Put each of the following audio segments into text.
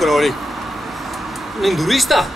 quello lì? Un endurista?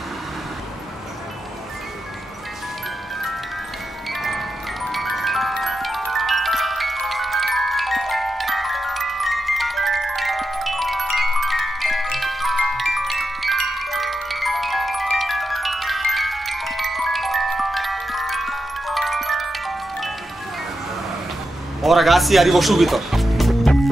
Oh ragazzi, arrivo subito.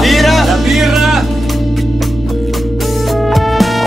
Birra! La birra!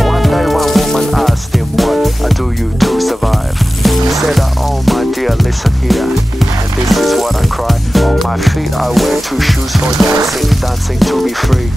One day one woman asked him what I do you to survive. He said, Oh my dear, listen here. And this is what I cry. On my feet I wear two shoes for dancing, dancing to be free.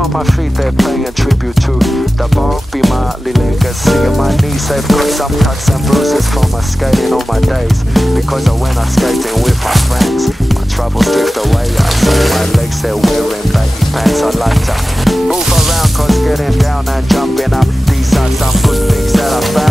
On my feet they're paying a tribute to the bumpy Marley legacy. And my knees they've got some cuts and bruises from my skating all my days. Because of when I'm skating with my friends. My troubles drift away. I see my legs they're wearing baggy pants. I like to move around cause getting down and jumping up. These are some good things that I found.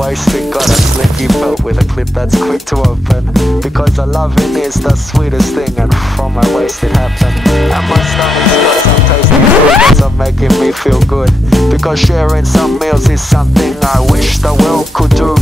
Waist it got a slinky belt with a clip that's quick to open. Because the loving is the sweetest thing, and from my waist it happened. And my stomach's got some tasty food that's are making me feel good. Because sharing some meals is something I wish the world could do.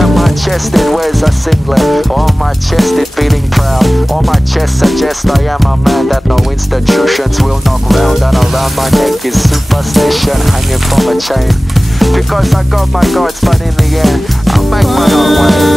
And my chest it wears a singlet, on my chest it feeling proud. On my chest suggests I am a man that no institutions will knock round. And around my neck is superstition hanging from a chain. Because I got my guards, but in the end, I'll make my own way.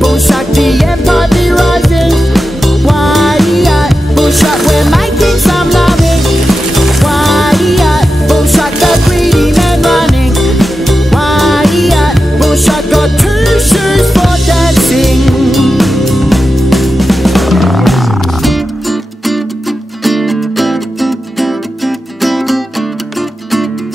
Boomshot, the empire rising.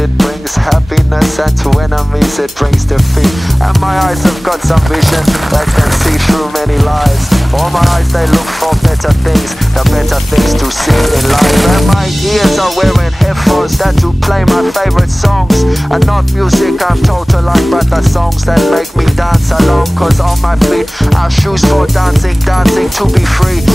It brings happiness and to enemies it brings defeat. And my eyes have got some vision that can see through many lies. All my eyes they look for better things, the better things to see in life. And my ears are wearing headphones that to play my favorite songs. And not music I'm told to like, but the songs that make me dance along. Cause on my feet are shoes for dancing, dancing to be free.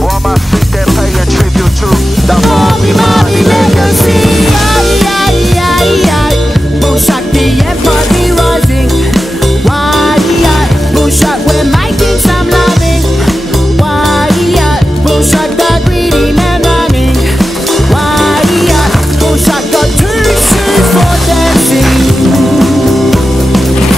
On my feet they're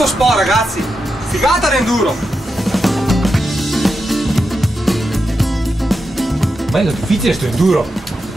Sto sport ragazzi! Figata l'enduro! Bello difficile sto enduro.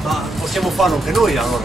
Ma possiamo farlo anche noi allora.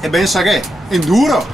E ben sa che, enduro!